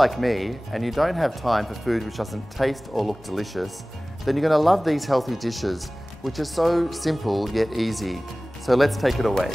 like me and you don't have time for food which doesn't taste or look delicious, then you're going to love these healthy dishes, which are so simple yet easy. So let's take it away.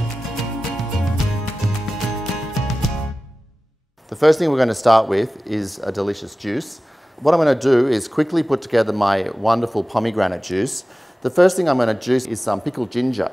The first thing we're going to start with is a delicious juice. What I'm going to do is quickly put together my wonderful pomegranate juice. The first thing I'm going to juice is some pickled ginger.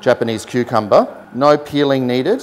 Japanese cucumber, no peeling needed.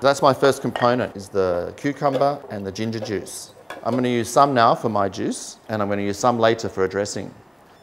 That's my first component, is the cucumber and the ginger juice. I'm going to use some now for my juice, and I'm going to use some later for a dressing.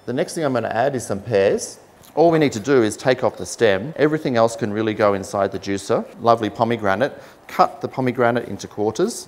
The next thing I'm going to add is some pears. All we need to do is take off the stem. Everything else can really go inside the juicer. Lovely pomegranate. Cut the pomegranate into quarters.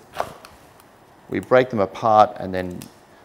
We break them apart and then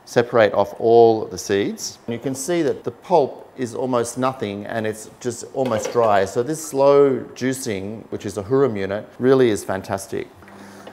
separate off all the seeds. And You can see that the pulp is almost nothing and it's just almost dry. So this slow juicing, which is a Hurom unit, really is fantastic.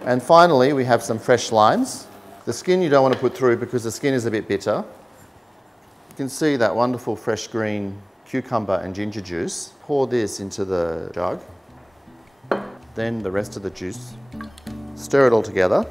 And finally, we have some fresh limes. The skin you don't want to put through because the skin is a bit bitter. You can see that wonderful fresh green cucumber and ginger juice. Pour this into the jug, then the rest of the juice. Stir it all together.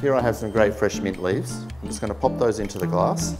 Here I have some great fresh mint leaves. I'm just going to pop those into the glass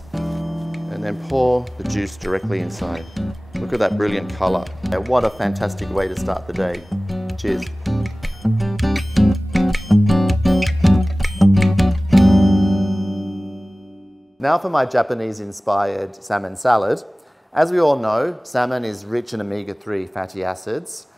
and then pour the juice directly inside. Look at that brilliant colour. What a fantastic way to start the day. Cheers. Now for my Japanese inspired salmon salad. As we all know, salmon is rich in omega-3 fatty acids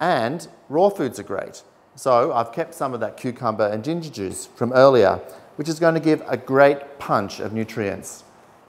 and raw foods are great. So I've kept some of that cucumber and ginger juice from earlier, which is going to give a great punch of nutrients.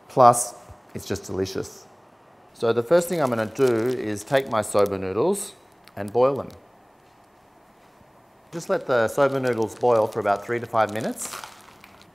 Plus, it's just delicious. So the first thing I'm going to do is take my soba noodles and boil them. Just let the soba noodles boil for about three to five minutes.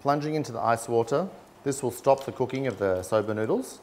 Plunging into the ice water, this will stop the cooking of the soba noodles.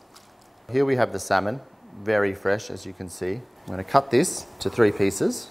Here we have the salmon, very fresh as you can see. I'm going to cut this to three pieces.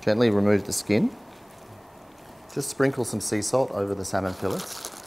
Gently remove the skin. Just sprinkle some sea salt over the salmon fillets.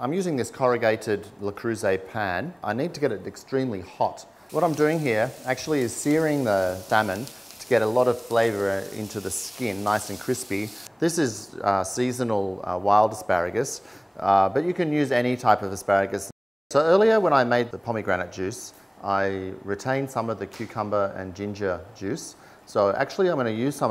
I'm using this corrugated Le Creuset pan. I need to get it extremely hot. What I'm doing here actually is searing the salmon to get a lot of flavour into the skin, nice and crispy. This is uh, seasonal uh, wild asparagus, uh, but you can use any type of asparagus. So earlier when I made the pomegranate juice, I retained some of the cucumber and ginger juice so actually I'm going to use some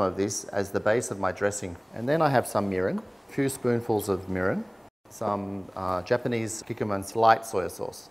of this as the base of my dressing. And then I have some mirin, a few spoonfuls of mirin, some uh, Japanese Kikkoman's light soy sauce,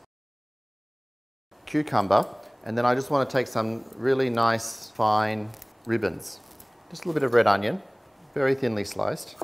cucumber, and then I just want to take some really nice fine ribbons. Just a little bit of red onion, very thinly sliced.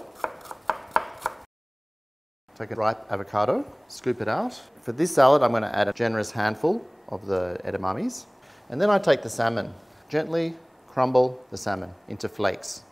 Take a ripe avocado, scoop it out. For this salad, I'm going to add a generous handful of the edamames. And then I take the salmon, gently crumble the salmon into flakes.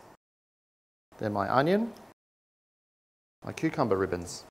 Then my onion, my cucumber ribbons.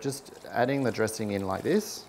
Just adding the dressing in like this.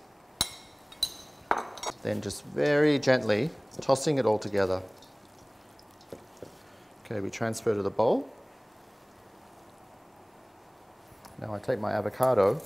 Then just very gently tossing it all together. Okay, we transfer to the bowl. Now I take my avocado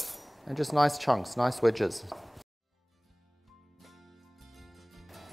and just nice chunks, nice wedges.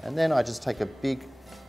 And then I just take a big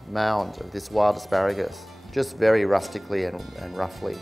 mound of this wild asparagus, just very rustically and, and roughly.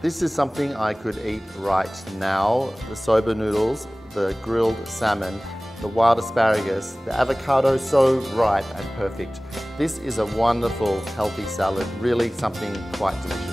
This is something I could eat right now. The soba noodles, the grilled salmon, the wild asparagus, the avocado so ripe and perfect. This is a wonderful healthy salad, really something quite delicious.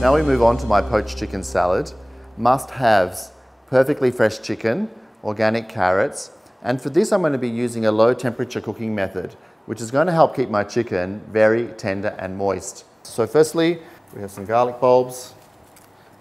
Now we move on to my poached chicken salad. Must-haves, perfectly fresh chicken, organic carrots. And for this, I'm going to be using a low temperature cooking method, which is going to help keep my chicken very tender and moist. So firstly, we have some garlic bulbs,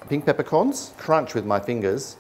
pink peppercorns, crunch with my fingers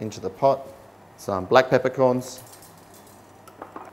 into the pot, some black peppercorns.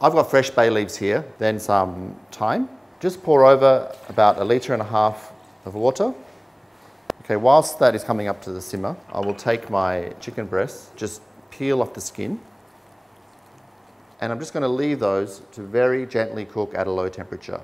I've got fresh bay leaves here, then some thyme. Just pour over about a litre and a half of water. Okay, whilst that is coming up to the simmer, I will take my chicken breasts, just peel off the skin. And I'm just going to leave those to very gently cook at a low temperature.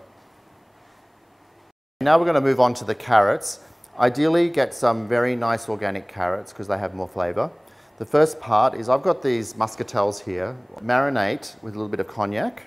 Now we're going to move on to the carrots. Ideally get some very nice organic carrots because they have more flavour. The first part is I've got these muscatels here. Marinate with a little bit of cognac.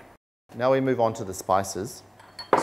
Now we move on to the spices.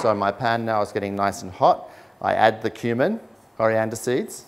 So my pan now is getting nice and hot. I add the cumin, coriander seeds,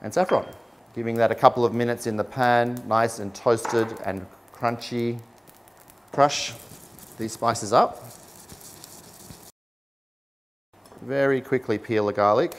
and saffron. Giving that a couple of minutes in the pan, nice and toasted and crunchy. Crush these spices up. Very quickly peel the garlic,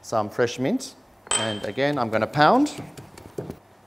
some fresh mint, and again I'm going to pound,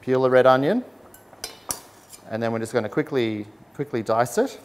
peel the red onion, and then we're just going to quickly, quickly dice it.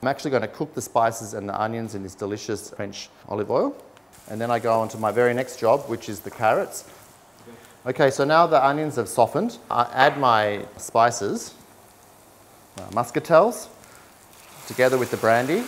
I'm actually going to cook the spices and the onions in this delicious French olive oil. And then I go on to my very next job, which is the carrots. Okay, so now the onions have softened. I add my spices, uh, muscatels, together with the brandy.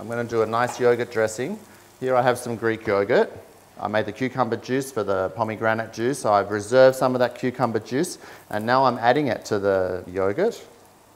I'm going to do a nice yogurt dressing. Here I have some Greek yogurt. I made the cucumber juice for the pomegranate juice, so I've reserved some of that cucumber juice, and now I'm adding it to the yogurt.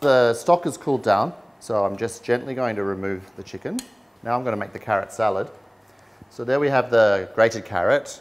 The stock has cooled down, so I'm just gently going to remove the chicken. Now I'm going to make the carrot salad. So there we have the grated carrot.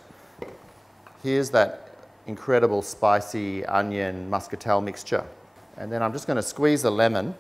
Here's that incredible spicy onion muscatel mixture. And then I'm just going to squeeze a lemon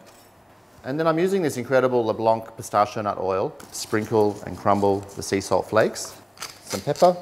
and then I'm using this incredible LeBlanc pistachio nut oil, sprinkle and crumble the sea salt flakes, some pepper,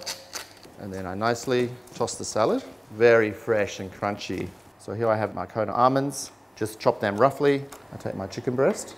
and then I nicely toss the salad. Very fresh and crunchy. So here I have my Kona almonds, just chop them roughly. I take my chicken breast,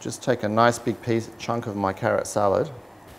just take a nice big piece, chunk of my carrot salad.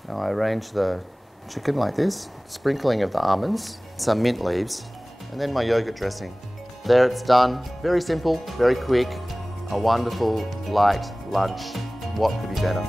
Now I arrange the chicken like this, sprinkling of the almonds, some mint leaves, and then my yogurt dressing. There it's done. Very simple, very quick, a wonderful light lunch. What could be better?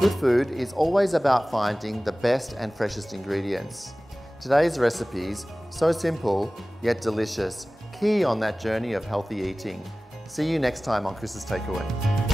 Good food is always about finding the best and freshest ingredients. Today's recipes, so simple yet delicious, key on that journey of healthy eating. See you next time on Chris's Takeaway.